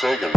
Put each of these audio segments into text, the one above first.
Sagan.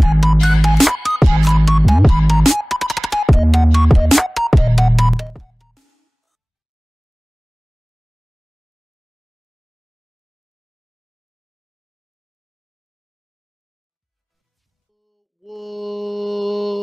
Whoa.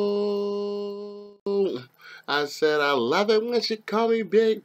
I said I love it when she call me Big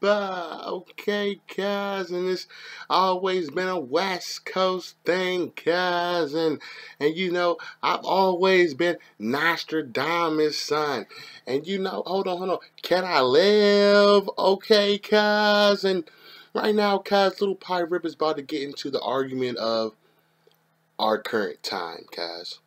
Papa. Okay, guys, and it's always been a West Coast thing, guys, and and you know I've always been Nostradamus' son, and you know, hold on, hold on, can I live? Okay, guys, and right now, guys, Lil PieRip is about to get into the argument of our current time, guys.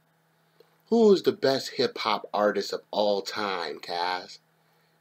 Who is the best hip hop artist of all time, Kaz?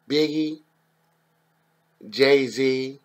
Biggie, Jay Z,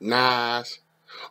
Nas,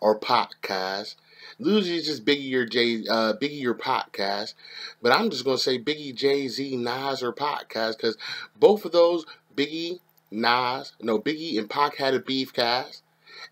or Kaz? Usually it's just Biggie or Jay, uh, Biggie or Podcast, But I'm just gonna say Biggie, Jay Z, Nas, or Podcast because both of those, Biggie, Nas, no, Biggie and Pac had a beef, cast,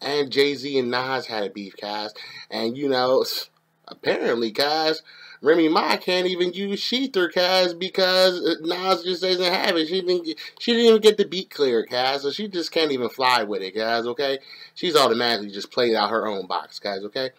and Jay Z and Nas had a beef, cast, and you know, apparently, Kaz. Remy Ma can't even use Shether, Kaz, because uh, Nas just doesn't have it. She didn't, she didn't even get the beat clear, Kaz, so she just can't even fly with it, Kaz, okay? She's automatically just played out her own box, Kaz, okay?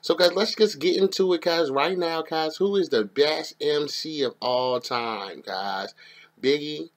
So, guys, let's just get into it, guys. Right now, guys, who is the best MC of all time, guys? Biggie,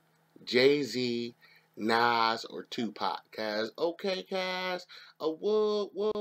Jay Z, Nas, or Tupac, Kaz. Okay, Kaz. A whoa, whoa.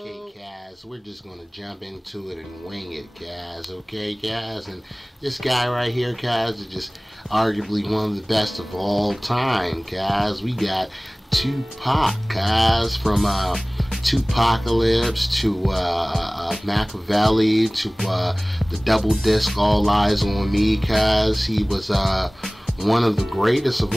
Okay, Kaz. We're just gonna jump into it and wing it, Kaz. Okay, Kaz. And this guy right here, Kaz, is just arguably one of the best of all time, Kaz. We got Tupac, Kaz, from uh, 2Pacalypse to uh, uh, Makaveli to uh, the double disc All Eyez on Me, Kaz. He was uh one of the greatest of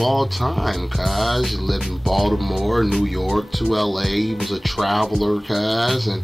all time, cuz. He lived in Baltimore, New York to LA. He was a traveler, cuz, and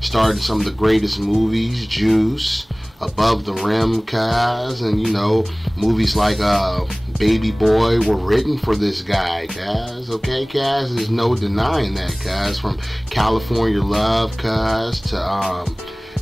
starred in some of the greatest movies, Juice, Above the Rim, cuz, and you know, movies like uh, Baby Boy were written for this guy, cuz. Okay, cuz, there's no denying that, cuz. From California Love, cuz, to um,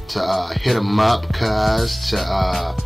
to uh, Hit 'Em Up, cuz, to uh,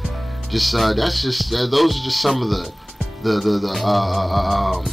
just uh, that's just uh, those are just some of the the the, the uh, um,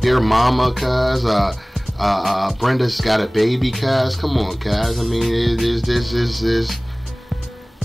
dear mama cuz uh, uh, uh, Brenda's got a baby cuz. Come on cuz. I mean it is this is this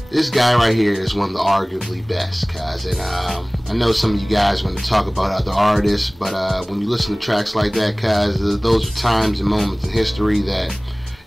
this guy right here is one of the arguably best cuz. And um, I know some of you guys want to talk about other artists but uh, when you listen to tracks like that cuz uh, those are times and moments in history that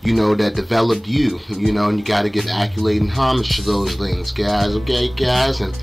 you know, that developed you, you know, and you got to give accolade and homage to those things, guys, okay, guys? And,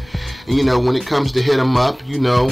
you know, when it comes to hit him up, you know,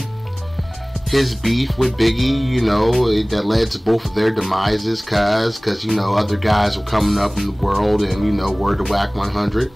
his beef with Biggie, you know, that led to both of their demises, cuz, because, you know, other guys were coming up in the world and, you know, word to Wack 100,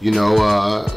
you know, uh,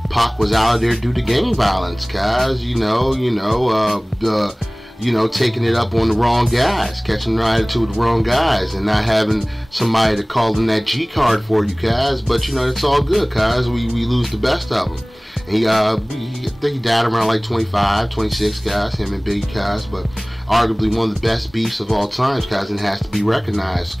Pac was out there due to gang violence, cuz, you know, you know, uh, the you know, taking it up on the wrong guys, catching the attitude with the wrong guys, and not having somebody to call in that G card for you, guys. But you know, it's all good, guys. We we lose the best of them. He, uh, he, I think he died around like 25, 26 guys, him and Biggie guys, but arguably one of the best beefs of all times, guys, and has to be recognized,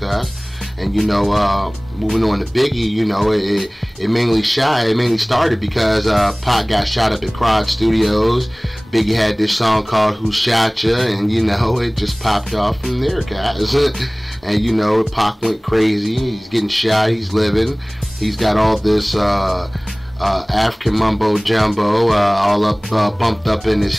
guys. And you know, uh, moving on to Biggie, you know, it, it mainly shot, it mainly started because uh, Pac got shot up at Quad Studios. Biggie had this song called Who Shot Ya, and you know, it just popped off from there, guys. and you know, Pac went crazy. He's getting shot. He's living. He's got all this. Uh, uh, African mumbo jumbo, uh, all up, uh, bumped up in his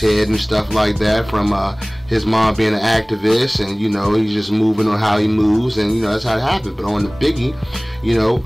head and stuff like that from uh, his mom being an activist, and you know he's just moving on how he moves, and you know that's how it happened. But on the Biggie, you know,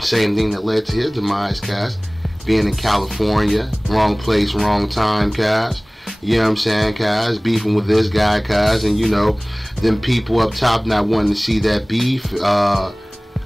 same thing that led to his demise, cast being in California, wrong place, wrong time, cast. You know what I'm saying, guys? Beefing with this guy, guys, and you know, them people up top not wanting to see that beef. Uh,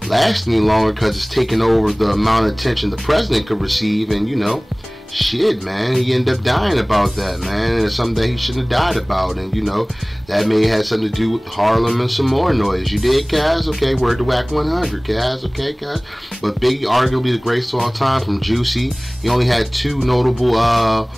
last any longer because it's taking over the amount of attention the president could receive. And you know, shit, man, he ended up dying about that, man. And it's something that he shouldn't have died about. And you know, that may have something to do with Harlem and some more noise. You did, guys? Okay, word to Wack 100, guys. Okay, guys. But Biggie, arguably the greatest of all time from Juicy. He only had two notable. uh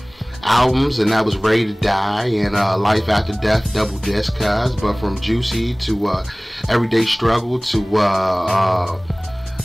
albums, and that was Ready to Die and uh, Life After Death double disc, cuz. But from Juicy to uh, Everyday Struggle to uh,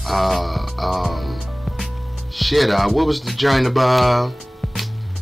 uh, uh um, shit, uh, what was the joint about?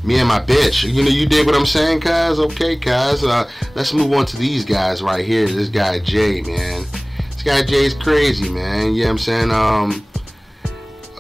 Me and my bitch. You know, you did what I'm saying, guys? Okay. Uh, let's move on to these guys right here. This guy, Jay, man. This guy, Jay's crazy, man. You know what I'm saying? Um,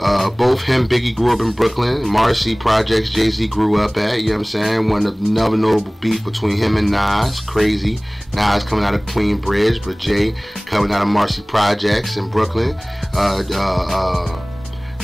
uh, both him, Biggie grew up in Brooklyn. Marcy Projects, Jay Z grew up at. You know what I'm saying? One of another notable beef between him and Nas. Crazy. Nas coming out of Queensbridge, but Jay coming out of Marcy Projects in Brooklyn. Uh, uh, uh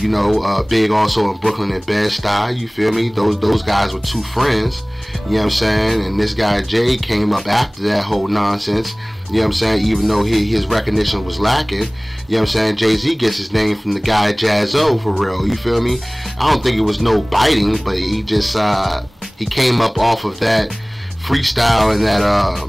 you know, uh, big also in Brooklyn and Bed-Stuy, you feel me? Those those guys were two friends, you know what I'm saying? And this guy Jay came up after that whole nonsense, you know what I'm saying? Even though he, his recognition was lacking, you know what I'm saying? Jay-Z gets his name from the guy Jaz-O for real, you feel me? I don't think it was no biting, but he just, uh, he came up off of that freestyle and that, uh,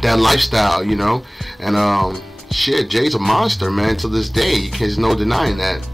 that lifestyle, you know? And, um, shit, Jay's a monster, man, to this day. There's no denying that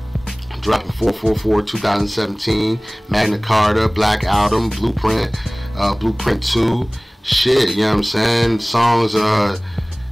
dropping 444 2017, Magna Carta, Black Album, Blueprint, uh, Blueprint 2. Shit, you know what I'm saying? Songs, uh,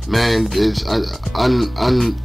man, it's un, un, un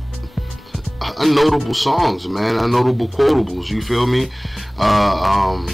unnotable songs, man, unnotable quotables. You feel me? Uh, um,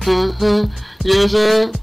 you know what I'm saying?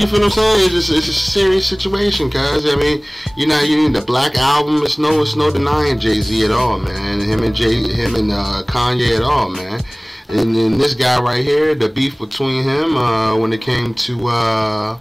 You feel what I'm saying? It's just it's a serious situation, cuz. I mean, you know, you need the Black Album. It's no, it's no denying Jay Z at all, man. Him and Jay, him and uh, Kanye at all, man. And then this guy right here, the beef between him uh, when it came to uh,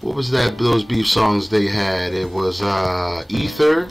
what was that? Those beef songs they had. It was uh, Ether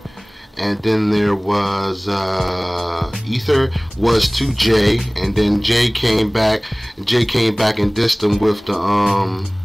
and then there was uh, Ether was to Jay, and then Jay came back. Jay came back and dissed him with the um.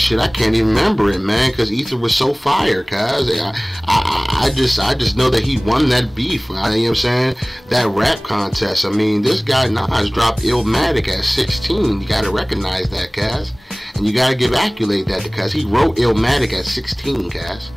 Shit, I can't even remember it, man, because Ether was so fire, cuz. I, I, I just I just know that he won that beef. You know what I'm saying? That rap contest. I mean, this guy Nas dropped Illmatic at 16. You gotta recognize that, cuz. And you gotta give accolade that because he wrote Illmatic at 16, cuz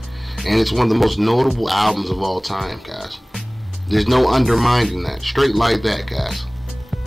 and it's one of the most notable albums of all time, guys. There's no undermining that. Straight like that, guys.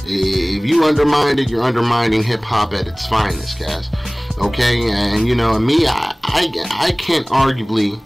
If you undermine it, you're undermining hip hop at its finest, guys. Okay, and you know me, I, I, I can't arguably,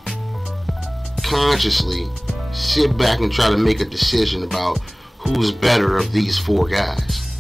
consciously sit back and try to make a decision about who's better of these four guys.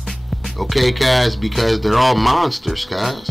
Okay, guys, because they're all monsters, guys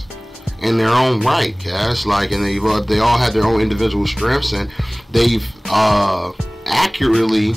in their own right, guys. Like, and they uh, they all have their own individual strengths, and they've uh, accurately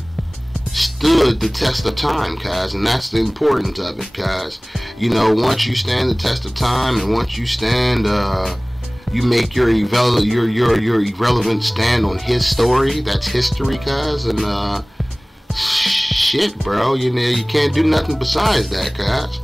stood the test of time, guys. And that's the importance of it, guys. You know, once you stand the test of time, and once you stand, uh, you make your your your your irrelevant stand on his story. That's history, guys. And uh, shit, bro. You know, you can't do nothing besides that, guys.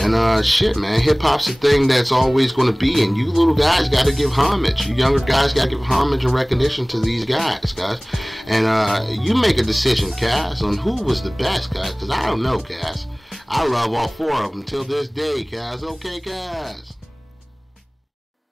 And uh, shit, man, hip hop's a thing that's always going to be, and you little guys got to give homage. You younger guys got to give homage and recognition to these guys, guys. And uh, you make a decision, Cass, on who was the best, guys, because I don't know, Cass. I love all four of them till this day, Cass. Okay, Cass.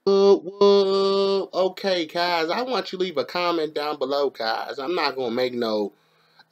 Okay, guys, I want you to leave a comment down below, guys. I'm not going to make no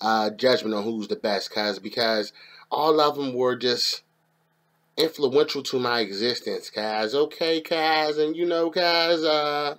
uh, judgment on who's the best, guys, because all of them were just influential to my existence, guys. Okay, guys, and you know, guys, uh,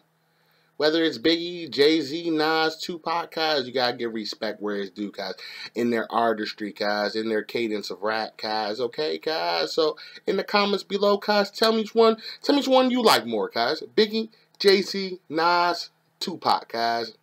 whether it's Biggie, Jay Z, Nas, Tupac, guys, you gotta give respect where it's due, guys. In their artistry, guys, in their cadence of rap, guys. Okay, guys. So in the comments below, guys, tell me which one, tell me which one you like more, guys. Biggie, Jay Z, Nas, Tupac, guys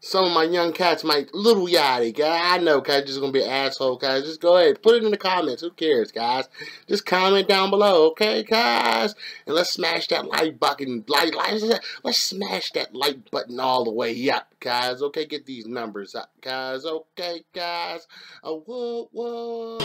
some of my young cats might Lil Yachty guy. I know guys just gonna be an asshole guys. Just go ahead, put it in the comments. Who cares, guys? Just comment down below, okay, guys? And let's smash that like button. Like, like let's smash that like button all the way up, guys. Okay, get these numbers up, guys. Okay, guys. Oh, whoa, whoa.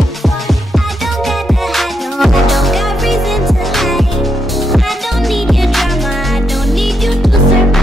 I don't need your drama. I don't need you to survive.